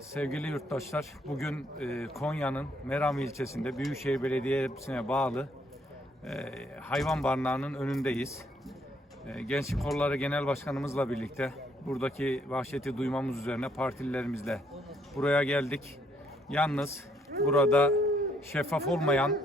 sevgili yurttaşlar, bugün e, Konya'nın Meram ilçesinde Büyükşehir Belediyesi'ne bağlı e, hayvan barınağının önündeyiz. E, Gençlik Kolları Genel Başkanımızla birlikte buradaki vahşeti duymamız üzerine partililerimizle buraya geldik. Yalnız burada şeffaf olmayan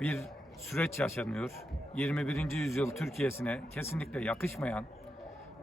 bir süreç yaşanıyor. 21. yüzyıl Türkiye'sine kesinlikle yakışmayan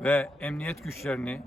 ve emniyet güçlerini,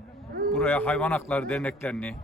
buraya hayvan hakları derneklerini,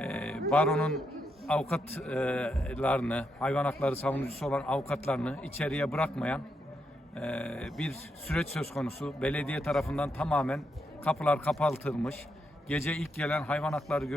e, baronun avukatlarını, hayvan hakları savunucusu olan avukatlarını içeriye bırakmayan e, bir süreç söz konusu. Belediye tarafından tamamen kapılar kapatılmış. Gece ilk gelen hayvan hakları e,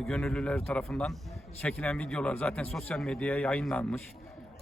gönüllüleri tarafından çekilen videolar zaten sosyal medyaya yayınlanmış.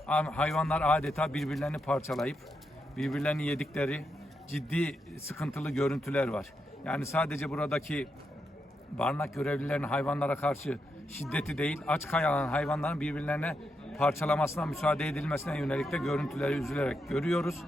Hayvanlar adeta birbirlerini parçalayıp birbirlerini yedikleri ciddi sıkıntılı görüntüler var. Yani sadece buradaki barınak görevlilerinin hayvanlara karşı şiddeti değil, aç kayalan hayvanların birbirlerine parçalamasına müsaade edilmesine yönelik de görüntüleri üzülerek görüyoruz.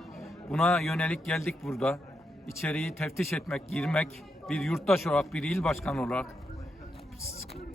Buna yönelik geldik burada. İçeriği teftiş etmek, girmek, bir yurttaş olarak, bir il başkanı olarak,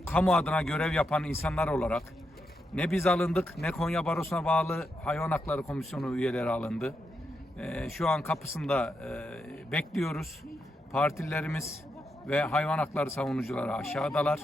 kamu adına görev yapan insanlar olarak ne biz alındık ne Konya Barosu'na bağlı Hayvan Hakları Komisyonu üyeleri alındı. Ee, şu an kapısında e, bekliyoruz. Partililerimiz ve hayvan hakları savunucuları aşağıdalar.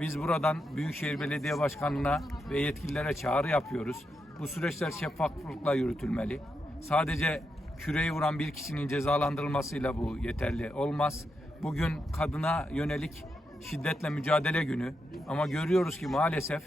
Biz buradan Büyükşehir Belediye Başkanı'na ve yetkililere çağrı yapıyoruz. Bu süreçler şeffaflıkla yürütülmeli. Sadece küreyi vuran bir kişinin cezalandırılmasıyla bu yeterli olmaz. Bugün kadına yönelik şiddetle mücadele günü ama görüyoruz ki maalesef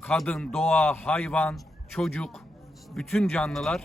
kadın, doğa, hayvan, çocuk, bütün canlılar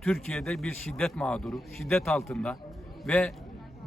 Türkiye'de bir şiddet mağduru, şiddet altında ve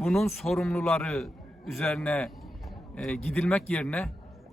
bunun sorumluları üzerine e, gidilmek yerine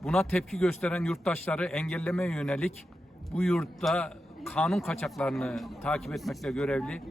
buna tepki gösteren yurttaşları engellemeye yönelik bu yurtta kanun kaçaklarını takip etmekle görevli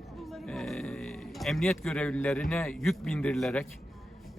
e, emniyet görevlilerine yük bindirilerek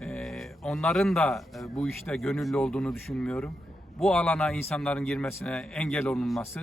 e, onların da e, bu işte gönüllü olduğunu düşünmüyorum. Bu alana insanların girmesine engel olunması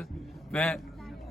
ve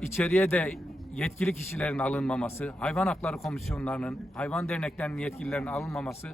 içeriye de yetkili kişilerin alınmaması, hayvan hakları komisyonlarının, hayvan derneklerinin yetkililerinin alınmaması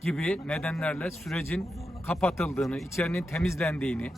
gibi nedenlerle sürecin kapatıldığını, içerinin temizlendiğini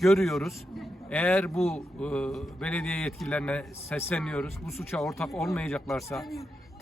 görüyoruz. Eğer bu e, belediye yetkililerine sesleniyoruz, bu suça ortak olmayacaklarsa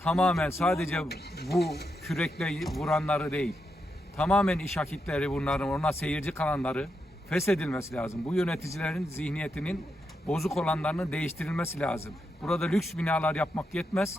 tamamen sadece bu kürekle vuranları değil, tamamen iş akitleri bunların, ona seyirci kalanları feshedilmesi lazım. Bu yöneticilerin zihniyetinin bozuk olanlarının değiştirilmesi lazım. Burada lüks binalar yapmak yetmez.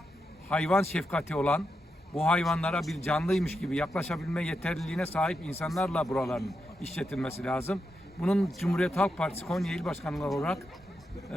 Hayvan şefkati olan, bu hayvanlara bir canlıymış gibi yaklaşabilme yeterliliğine sahip insanlarla buraların işletilmesi lazım. Bunun Cumhuriyet Halk Partisi Konya İl Başkanlığı olarak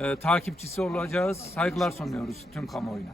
e, takipçisi olacağız. Saygılar sunuyoruz tüm kamuoyuna.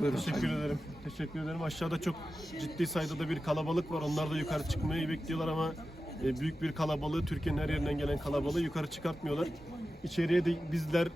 Buyurun. Teşekkür ederim. Teşekkür ederim. Aşağıda çok ciddi sayıda da bir kalabalık var. Onlar da yukarı çıkmayı bekliyorlar ama büyük bir kalabalığı, Türkiye'nin her yerinden gelen kalabalığı yukarı çıkartmıyorlar. İçeriye de bizler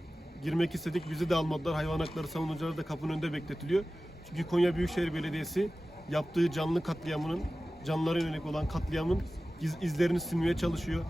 girmek istedik. Bizi de almadılar. Hayvan hakları savunucuları da kapının önünde bekletiliyor. Çünkü Konya Büyükşehir Belediyesi yaptığı canlı katliamının, canlılara yönelik olan katliamın iz- izlerini silmeye çalışıyor.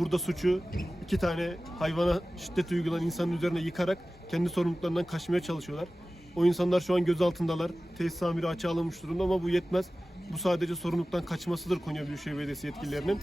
Burada suçu iki tane hayvana şiddet uygulayan insanın üzerine yıkarak kendi sorumluluklarından kaçmaya çalışıyorlar. O insanlar şu an gözaltındalar. Tesis amiri açığa alınmış durumda ama bu yetmez. Bu sadece sorumluluktan kaçmasıdır Konya Büyükşehir Belediyesi yetkililerinin.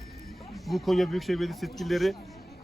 Bu Konya Büyükşehir Belediyesi yetkilileri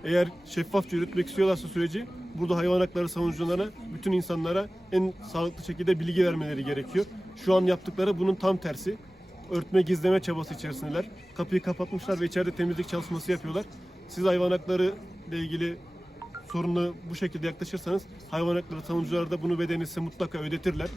eğer şeffafça yürütmek istiyorlarsa süreci burada hayvan hakları savunucularına, bütün insanlara en sağlıklı şekilde bilgi vermeleri gerekiyor. Şu an yaptıkları bunun tam tersi. Örtme gizleme çabası içerisindeler. Kapıyı kapatmışlar ve içeride temizlik çalışması yapıyorlar. Siz hayvan hakları ile ilgili sorunla bu şekilde yaklaşırsanız hayvan hakları savunucuları da bunu bedeninize mutlaka ödetirler.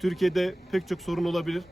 Türkiye'de pek çok sorun olabilir.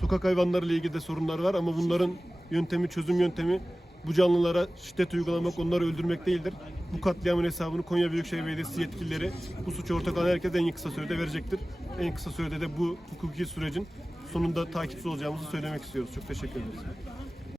Sokak hayvanları ile ilgili de sorunlar var ama bunların yöntemi, çözüm yöntemi bu canlılara şiddet uygulamak, onları öldürmek değildir. Bu katliamın hesabını Konya Büyükşehir Belediyesi yetkilileri bu suça ortak olan herkes en kısa sürede verecektir. En kısa sürede de bu hukuki sürecin sonunda takipçi olacağımızı söylemek istiyoruz. Çok teşekkür ederiz.